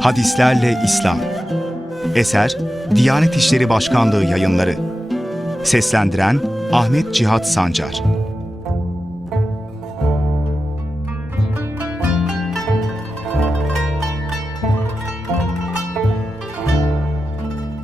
Hadislerle İslam Eser Diyanet İşleri Başkanlığı Yayınları Seslendiren Ahmet Cihat Sancar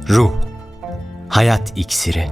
Ruh, hayat iksiri.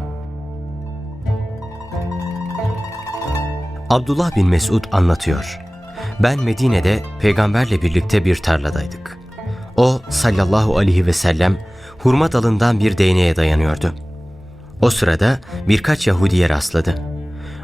Abdullah bin Mesud anlatıyor. Ben Medine'de peygamberle birlikte bir tarladaydık. O sallallahu aleyhi ve sellem hurma dalından bir değneğe dayanıyordu. O sırada birkaç Yahudiye rastladı.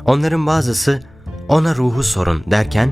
Onların bazısı ona ruhu sorun derken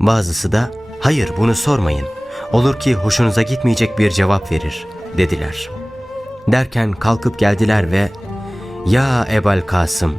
bazısı da hayır bunu sormayın. Olur ki hoşunuza gitmeyecek bir cevap verir dediler.'' Derken kalkıp geldiler ve ''Ya Ebal Kasım,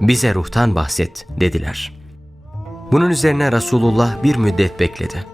bize ruhtan bahset.'' dediler. Bunun üzerine Resulullah bir müddet bekledi.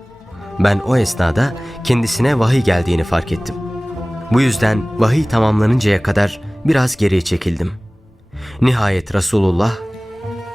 Ben o esnada kendisine vahiy geldiğini fark ettim. Bu yüzden vahiy tamamlanıncaya kadar biraz geriye çekildim. Nihayet Resulullah,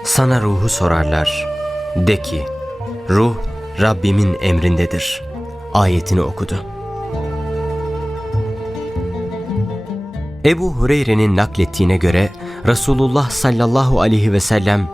''Sana ruhu sorarlar. De ki, ruh Rabbimin emrindedir.'' ayetini okudu. Ebu Hureyre'nin naklettiğine göre Resulullah sallallahu aleyhi ve sellem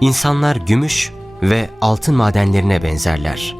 insanlar gümüş ve altın madenlerine benzerler.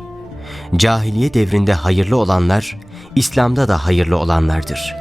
Cahiliye devrinde hayırlı olanlar İslam'da da hayırlı olanlardır.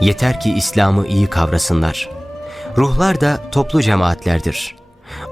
Yeter ki İslam'ı iyi kavrasınlar. Ruhlar da toplu cemaatlerdir.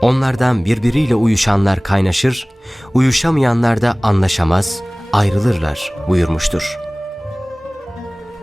Onlardan birbiriyle uyuşanlar kaynaşır, uyuşamayanlar da anlaşamaz, ayrılırlar buyurmuştur.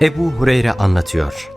Ebu Hureyre anlatıyor.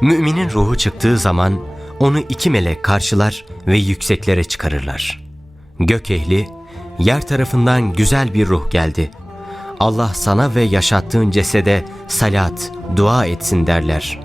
Müminin ruhu çıktığı zaman onu iki melek karşılar ve yükseklere çıkarırlar. Gök ehli, yer tarafından güzel bir ruh geldi. Allah sana ve yaşattığın cesede salat, dua etsin derler.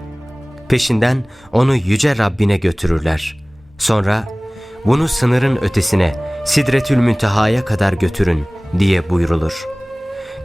Peşinden onu yüce Rabbine götürürler. Sonra bunu sınırın ötesine, Sidretül Münteha'ya kadar götürün diye buyrulur.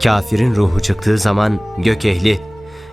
Kafirin ruhu çıktığı zaman gök ehli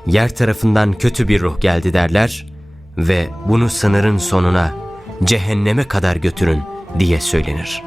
yer tarafından kötü bir ruh geldi derler ve bunu sınırın sonuna cehenneme kadar götürün diye söylenir.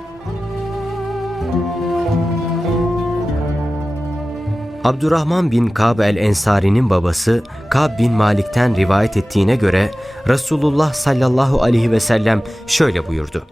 Abdurrahman bin Kab el-Ensari'nin babası Kab bin Malik'ten rivayet ettiğine göre Resulullah sallallahu aleyhi ve sellem şöyle buyurdu.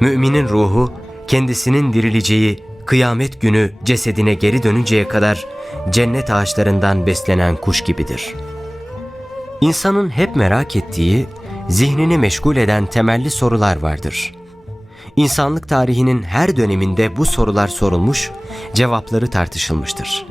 Müminin ruhu kendisinin dirileceği kıyamet günü cesedine geri dönünceye kadar cennet ağaçlarından beslenen kuş gibidir. İnsanın hep merak ettiği, zihnini meşgul eden temelli sorular vardır. İnsanlık tarihinin her döneminde bu sorular sorulmuş, cevapları tartışılmıştır.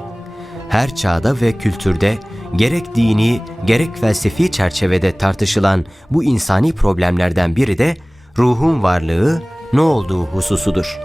Her çağda ve kültürde gerek dini gerek felsefi çerçevede tartışılan bu insani problemlerden biri de ruhun varlığı ne olduğu hususudur.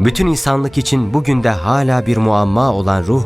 Bütün insanlık için bugün de hala bir muamma olan ruh,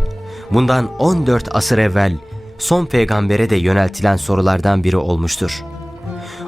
bundan 14 asır evvel son peygambere de yöneltilen sorulardan biri olmuştur.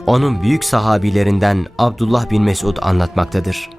Onun büyük sahabilerinden Abdullah bin Mesud anlatmaktadır.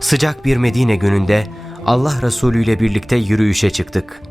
Sıcak bir Medine gününde Allah Resulü ile birlikte yürüyüşe çıktık.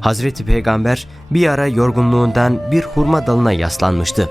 Hazreti Peygamber bir ara yorgunluğundan bir hurma dalına yaslanmıştı.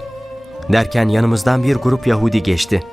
Derken yanımızdan bir grup Yahudi geçti.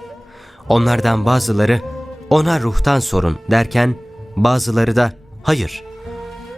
Onlardan bazıları ona ruhtan sorun derken bazıları da hayır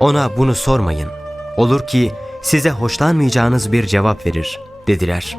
ona bunu sormayın. Olur ki size hoşlanmayacağınız bir cevap verir dediler.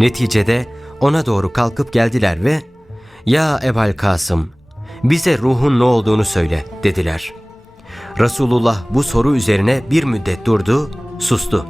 Neticede ona doğru kalkıp geldiler ve ya Ebal Kasım bize ruhun ne olduğunu söyle dediler. Resulullah bu soru üzerine bir müddet durdu, sustu.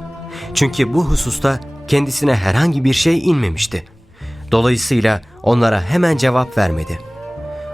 Çünkü bu hususta kendisine herhangi bir şey inmemişti. Dolayısıyla onlara hemen cevap vermedi.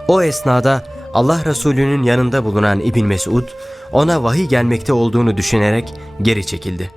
O esnada Allah Resulü'nün yanında bulunan İbn Mesud ona vahiy gelmekte olduğunu düşünerek geri çekildi.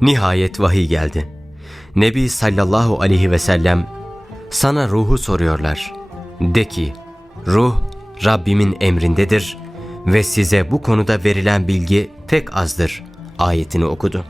Nihayet vahiy geldi. Nebi sallallahu aleyhi ve sellem sana ruhu soruyorlar. De ki ruh Rabbimin emrindedir ve size bu konuda verilen bilgi pek azdır ayetini okudu.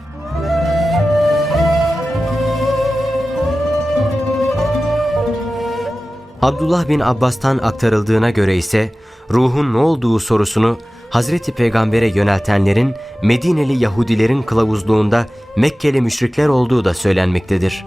Abdullah bin Abbas'tan aktarıldığına göre ise ruhun ne olduğu sorusunu Hazreti Peygamber'e yöneltenlerin Medineli Yahudilerin kılavuzluğunda Mekkeli müşrikler olduğu da söylenmektedir.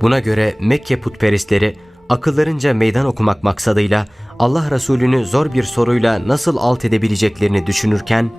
Buna göre Mekke putperestleri akıllarınca meydan okumak maksadıyla Allah Resulü'nü zor bir soruyla nasıl alt edebileceklerini düşünürken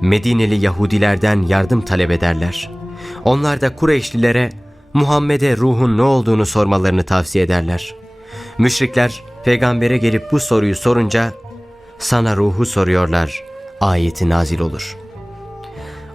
Medineli Yahudilerden yardım talep ederler. Onlar da Kureyşlilere Muhammed'e ruhun ne olduğunu sormalarını tavsiye ederler. Müşrikler peygambere gelip bu soruyu sorunca sana ruhu soruyorlar ayeti nazil olur.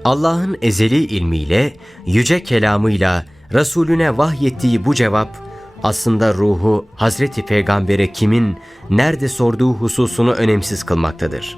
Allah'ın ezeli ilmiyle, yüce kelamıyla Resulüne vahyettiği bu cevap aslında ruhu Hazreti Peygamber'e kimin nerede sorduğu hususunu önemsiz kılmaktadır.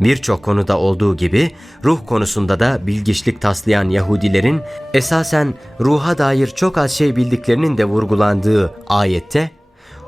Birçok konuda olduğu gibi ruh konusunda da bilgiçlik taslayan Yahudilerin esasen ruha dair çok az şey bildiklerinin de vurgulandığı ayette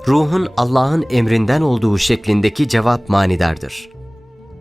ruhun Allah'ın emrinden olduğu şeklindeki cevap manidardır.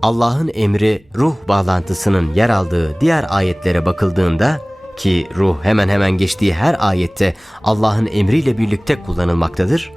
Allah'ın emri ruh bağlantısının yer aldığı diğer ayetlere bakıldığında ki ruh hemen hemen geçtiği her ayette Allah'ın emriyle birlikte kullanılmaktadır.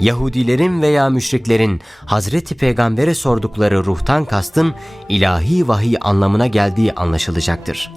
Yahudilerin veya müşriklerin Hazreti Peygamber'e sordukları ruhtan kastın ilahi vahiy anlamına geldiği anlaşılacaktır.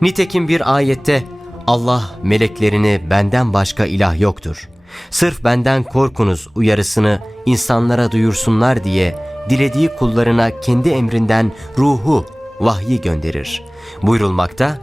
Nitekim bir ayette Allah meleklerini benden başka ilah yoktur. Sırf benden korkunuz uyarısını insanlara duyursunlar diye dilediği kullarına kendi emrinden ruhu, vahyi gönderir. Buyurulmakta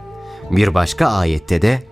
bir başka ayette de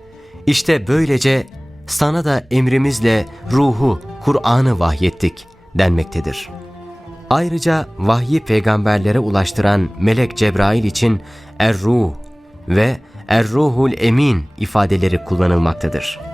işte böylece sana da emrimizle ruhu, Kur'an'ı vahyettik denmektedir. Ayrıca vahyi peygamberlere ulaştıran melek Cebrail için Er-Ruh ve Er-Ruhul Emin ifadeleri kullanılmaktadır.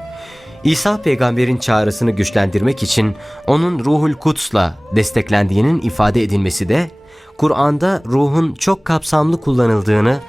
İsa peygamberin çağrısını güçlendirmek için onun Ruhul Kuts'la desteklendiğinin ifade edilmesi de Kur'an'da ruhun çok kapsamlı kullanıldığını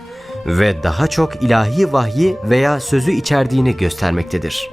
ve daha çok ilahi vahyi veya sözü içerdiğini göstermektedir.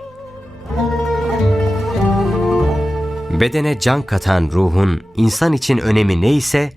Bedene can katan ruhun insan için önemi neyse,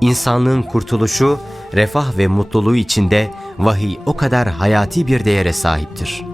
insanlığın kurtuluşu, refah ve mutluluğu içinde vahiy o kadar hayati bir değere sahiptir.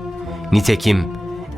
Nitekim,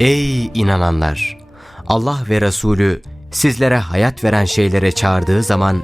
ey inananlar! Allah ve Resulü sizlere hayat veren şeylere çağırdığı zaman,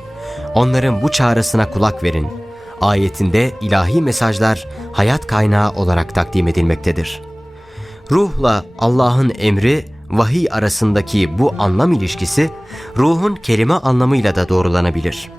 onların bu çağrısına kulak verin. Ayetinde ilahi mesajlar hayat kaynağı olarak takdim edilmektedir. Ruhla Allah'ın emri, vahiy arasındaki bu anlam ilişkisi ruhun kelime anlamıyla da doğrulanabilir.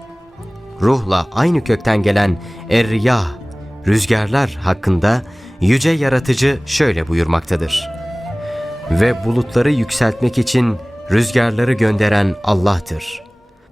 Ruhla aynı kökten gelen er-riyah, rüzgarlar hakkında yüce yaratıcı şöyle buyurmaktadır. Ve bulutları yükseltmek için rüzgarları gönderen Allah'tır.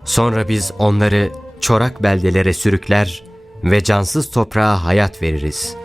Sonra biz onları çorak beldelere sürükler ve cansız toprağa hayat veririz.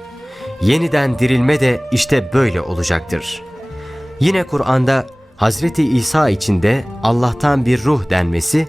Yeniden dirilme de işte böyle olacaktır. Yine Kur'an'da Hazreti İsa için de Allah'tan bir ruh denmesi,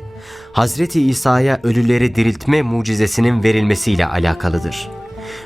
Hazreti İsa'ya ölüleri diriltme mucizesinin verilmesiyle alakalıdır.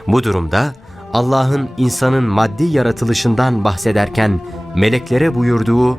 Bu durumda Allah'ın insanın maddi yaratılışından bahsederken meleklere buyurduğu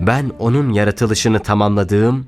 ben onun yaratılışını tamamladığım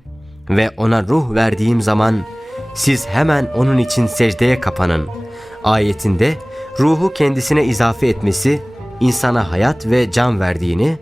ve ona ruh verdiğim zaman siz hemen onun için secdeye kapanın. Ayetinde ruhu kendisine izafe etmesi, insana hayat ve can verdiğini,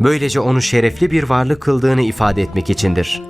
böylece onu şerefli bir varlık kıldığını ifade etmek içindir.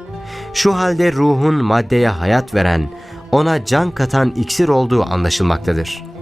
Şu halde ruhun maddeye hayat veren, ona can katan iksir olduğu anlaşılmaktadır.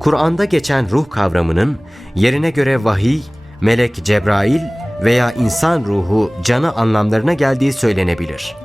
Kur'an'da geçen ruh kavramının yerine göre vahiy, melek Cebrail veya insan ruhu canı anlamlarına geldiği söylenebilir.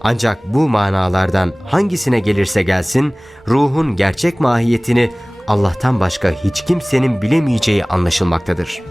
Ancak bu manalardan hangisine gelirse gelsin ruhun gerçek mahiyetini Allah'tan başka hiç kimsenin bilemeyeceği anlaşılmaktadır.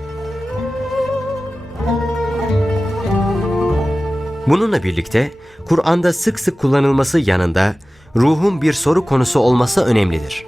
Bununla birlikte Kur'an'da sık sık kullanılması yanında ruhun bir soru konusu olması önemlidir.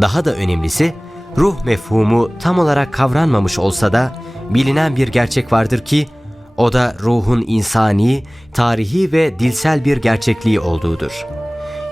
Daha da önemlisi ruh mefhumu tam olarak kavranmamış olsa da bilinen bir gerçek vardır ki o da ruhun insani, tarihi ve dilsel bir gerçekliği olduğudur.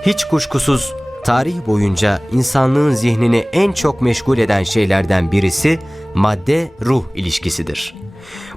Hiç kuşkusuz tarih boyunca insanlığın zihnini en çok meşgul eden şeylerden birisi madde-ruh ilişkisidir.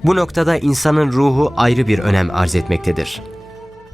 Bu noktada insanın ruhu ayrı bir önem arz etmektedir.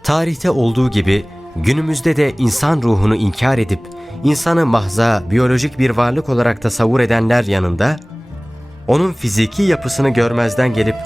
Tarihte olduğu gibi günümüzde de insan ruhunu inkar edip insanı mahza, biyolojik bir varlık olarak tasavvur edenler yanında onun fiziki yapısını görmezden gelip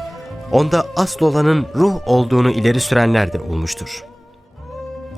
onda asıl olanın ruh olduğunu ileri sürenler de olmuştur.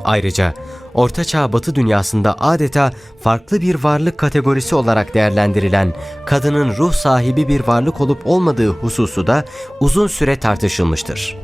Ayrıca Ortaçağ Batı dünyasında adeta farklı bir varlık kategorisi olarak değerlendirilen kadının ruh sahibi bir varlık olup olmadığı hususu da uzun süre tartışılmıştır.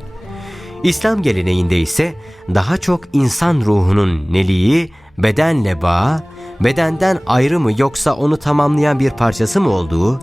İslam geleneğinde ise daha çok insan ruhunun neliği, bedenle bağı, bedenden ayrı mı yoksa onu tamamlayan bir parçası mı olduğu,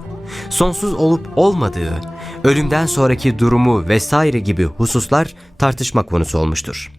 sonsuz olup olmadığı, ölümden sonraki durumu vesaire gibi hususlar tartışma konusu olmuştur.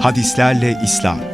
Hadislerle İslam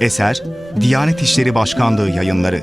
Eser Diyanet İşleri Başkanlığı yayınları.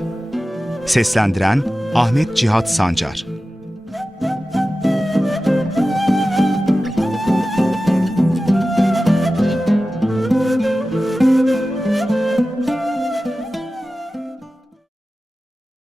Seslendiren Ahmet Cihat Sancar